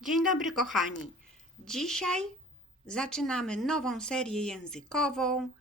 Dzień dobry, kochani. Dzisiaj zaczynamy nową serię językową.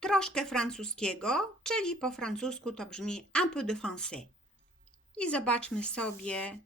Troszkę francuskiego, czyli po francusku to brzmi un peu de français. I zobaczmy sobie,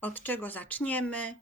od czego zaczniemy.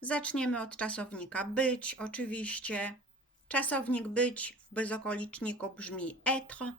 Zaczniemy od czasownika być, oczywiście. Czasownik być w bezokoliczniku brzmi être.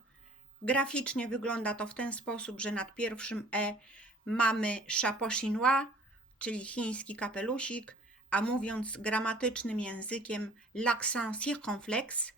Graficznie wygląda to w ten sposób, że nad pierwszym e mamy chapeau chinois, czyli chiński kapelusik, a mówiąc gramatycznym językiem l'accent circonflexe.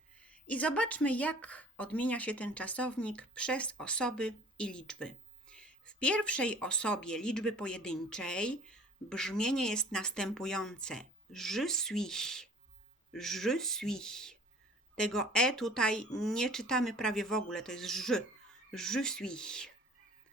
I zobaczmy, jak odmienia się ten czasownik przez osoby i liczby. W pierwszej osobie liczby pojedynczej brzmienie jest następujące: Je suis, je suis. Tego e tutaj nie czytamy prawie w ogóle, to jest je, je suis.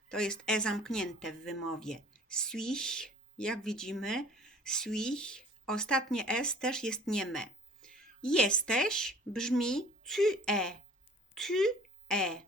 To jest e zamknięte w wymowie. Suis, jak widzimy, suis, ostatnie s też jest nieme. Jesteś brzmi tu es, tu es.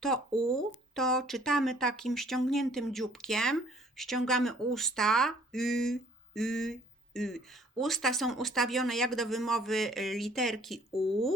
To u to czytamy takim ściągniętym dzióbkiem, ściągamy usta, u, u, u. Usta są ustawione jak do wymowy y, literki u,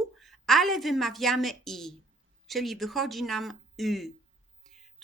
ale wymawiamy i, czyli wychodzi nam u.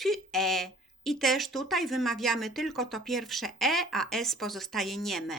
Tu es. I też tutaj wymawiamy tylko to pierwsze e, a s pozostaje nieme.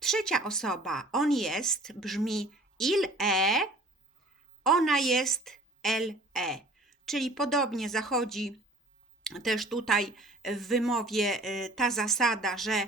Trzecia osoba, on jest, brzmi il est, ona jest elle est. Czyli podobnie zachodzi też tutaj w wymowie y, ta zasada, że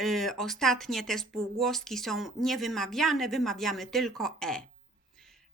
y, ostatnie te spółgłoski są niewymawiane, wymawiamy tylko e.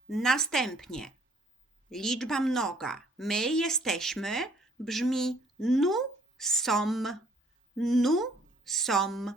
Następnie liczba mnoga. My jesteśmy brzmi nous sommes. Nous sommes.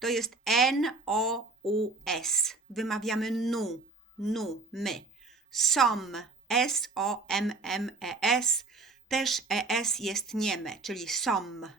To jest N-O-U-S. Wymawiamy nu, nu, my. Som, S-O-M-M-E-S. Też ES jest nieme, czyli som.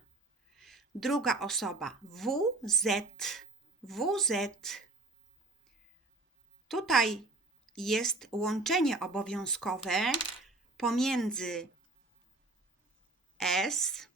Druga osoba. WZ. WZ. Tutaj jest łączenie obowiązkowe pomiędzy S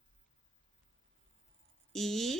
i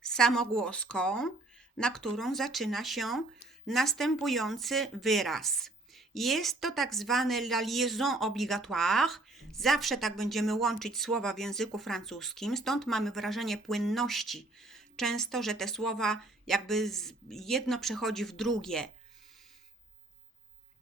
samogłoską, na którą zaczyna się następujący wyraz. Jest to tak zwany la liaison obligatoire. Zawsze tak będziemy łączyć słowa w języku francuskim, stąd mamy wyrażenie płynności. Często, że te słowa jakby jedno przechodzi w drugie.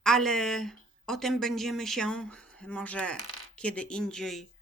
Ale o tym będziemy się może kiedy indziej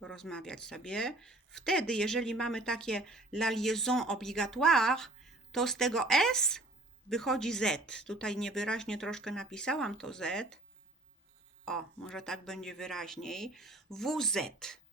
rozmawiać sobie. Wtedy, jeżeli mamy takie la liaison obligatoire, to z tego S wychodzi Z. Tutaj niewyraźnie troszkę napisałam to Z. O, może tak będzie wyraźniej. WZ,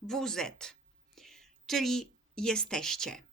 WZ, czyli jesteście.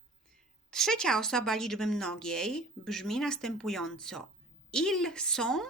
Trzecia osoba liczby mnogiej brzmi następująco. Ils sont,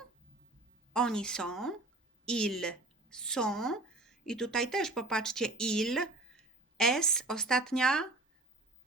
oni są, ils sont. I tutaj też popatrzcie, il, s, ostatnia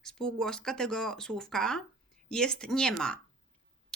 spółgłoska tego słówka jest nie ma.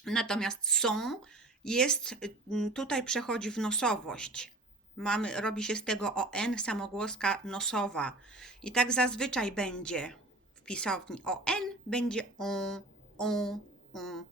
Natomiast są jest, mm, tutaj przechodzi w nosowość. Mamy, robi się z tego on, samogłoska nosowa. I tak zazwyczaj będzie w pisowni. On będzie on, on, on.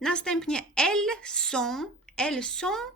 Następnie elles sont, elles sont,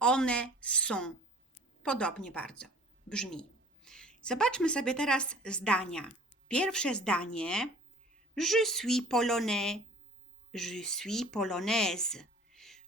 one są. Podobnie bardzo brzmi. Zobaczmy sobie teraz zdania. Pierwsze zdanie. Je suis polonais. Je suis polonaise.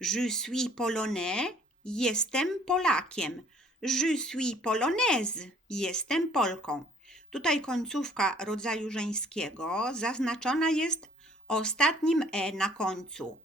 Je suis polonais. Jestem Polakiem. Je suis polonaise. Jestem Polką. Tutaj końcówka rodzaju żeńskiego zaznaczona jest ostatnim e na końcu.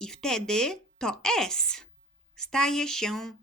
I wtedy to s staje się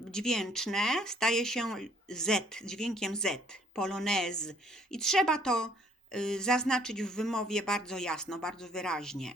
dźwięczne, staje się z, dźwiękiem z, polonaise. I trzeba to y, zaznaczyć w wymowie bardzo jasno, bardzo wyraźnie.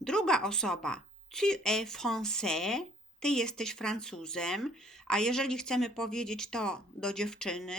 Druga osoba, tu es français, ty jesteś Francuzem, a jeżeli chcemy powiedzieć to do dziewczyny,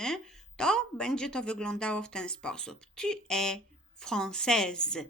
to będzie to wyglądało w ten sposób. Tu es française,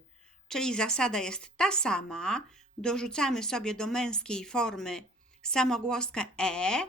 czyli zasada jest ta sama, dorzucamy sobie do męskiej formy samogłoskę e,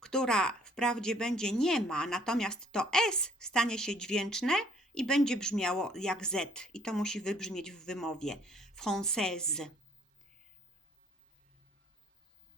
która wprawdzie będzie nie ma, natomiast to s stanie się dźwięczne i będzie brzmiało jak Z. I to musi wybrzmieć w wymowie. Française.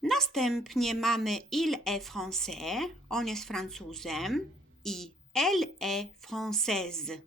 Następnie mamy il est français, on jest Francuzem i elle est française.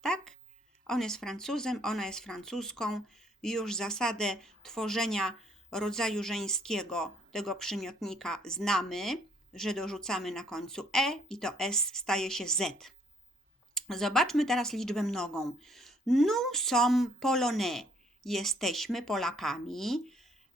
Tak? On jest Francuzem, ona jest Francuską. Już zasadę tworzenia rodzaju żeńskiego tego przymiotnika znamy, że dorzucamy na końcu e i to s staje się z. Zobaczmy teraz liczbę mnogą. Nous sommes polonais. Jesteśmy Polakami.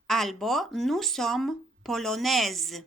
Albo nous sommes polonaises.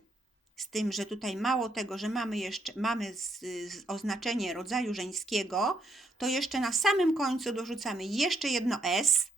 Z tym, że tutaj mało tego, że mamy jeszcze mamy z, z oznaczenie rodzaju żeńskiego, to jeszcze na samym końcu dorzucamy jeszcze jedno s.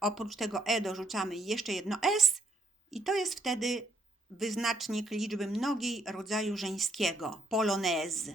Oprócz tego e dorzucamy jeszcze jedno s i to jest wtedy wyznacznik liczby mnogiej rodzaju żeńskiego. Polonaise.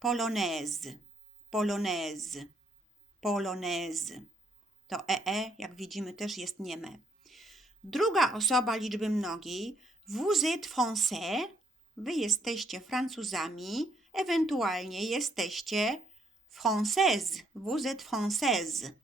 Polonaise. Polonaise. Polonaise. To ee, jak widzimy, też jest nieme. Druga osoba liczby mnogiej. Vous êtes français. Wy jesteście Francuzami. Ewentualnie jesteście française. Vous êtes française.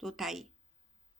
Tutaj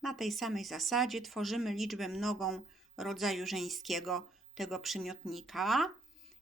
na tej samej zasadzie tworzymy liczbę mnogą rodzaju żeńskiego tego przymiotnika.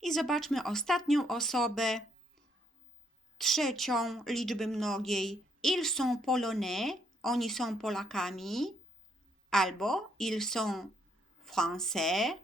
I zobaczmy ostatnią osobę, trzecią liczby mnogiej. Ils sont polonais. Oni są Polakami albo ils sont français,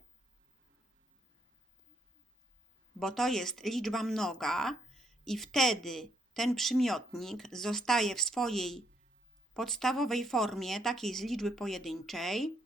bo to jest liczba mnoga i wtedy ten przymiotnik zostaje w swojej podstawowej formie, takiej z liczby pojedynczej.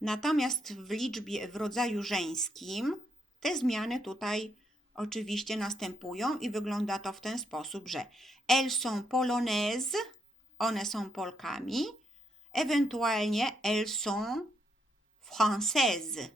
Natomiast w liczbie, w rodzaju żeńskim, te zmiany tutaj oczywiście następują i wygląda to w ten sposób, że elles sont polonaises, one są Polkami, Ewentualnie elles sont françaises.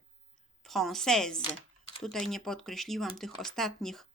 Françaises. Tutaj nie podkreśliłam tych ostatnich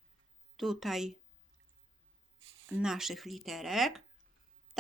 tutaj naszych literek.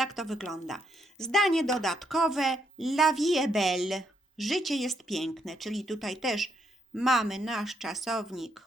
Tak to wygląda. Zdanie dodatkowe. La vie est belle. Życie jest piękne, czyli tutaj też mamy nasz czasownik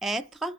être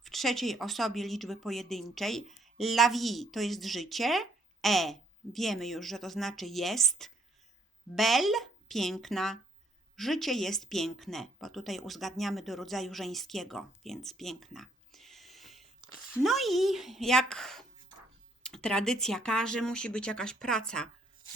w trzeciej osobie liczby pojedynczej. La vie to jest życie. E Wiemy już, że to znaczy jest. Belle, piękna. Życie jest piękne, bo tutaj uzgadniamy do rodzaju żeńskiego, więc piękna. No i jak tradycja każe, musi być jakaś praca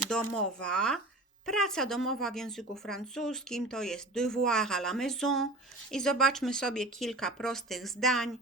domowa. Praca domowa w języku francuskim to jest devoir à la maison. I zobaczmy sobie kilka prostych zdań.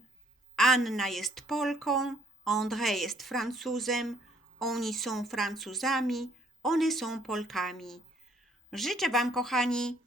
Anna jest Polką, André jest Francuzem, oni są Francuzami, one są Polkami. Życzę Wam, kochani,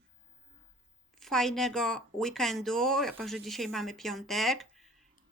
fajnego weekendu, jako że dzisiaj mamy piątek.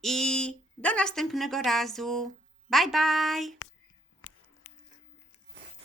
I do następnego razu. Bye bye.